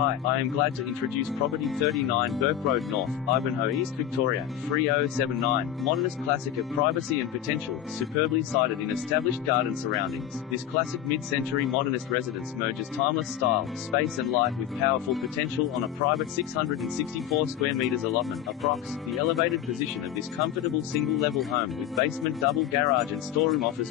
Hi, I am glad to introduce property 39 Burke Road North, Ivanhoe East Victoria, 3079, modernist classic of privacy and potential, superbly sited in established garden surroundings. This classic mid-century modernist residence merges timeless style, space and light with powerful potential on a private 664 square meters allotment, approx. The elevated position of this comfortable single-level home with basement double garage and storeroom offers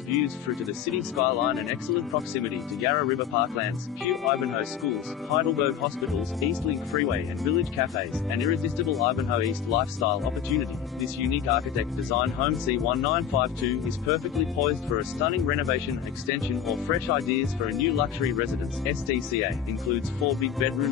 views through to the city skyline and excellent proximity to Yarra River Parklands, Kew Ivanhoe Schools, Heidelberg Hospitals, Eastlink Freeway and Village Cafes, an irresistible Ivanhoe East lifestyle opportunity. This unique architect-designed home C1952 is perfectly poised for a stunning renovation, extension or fresh ideas for a new luxury residence. STCA includes four big bedrooms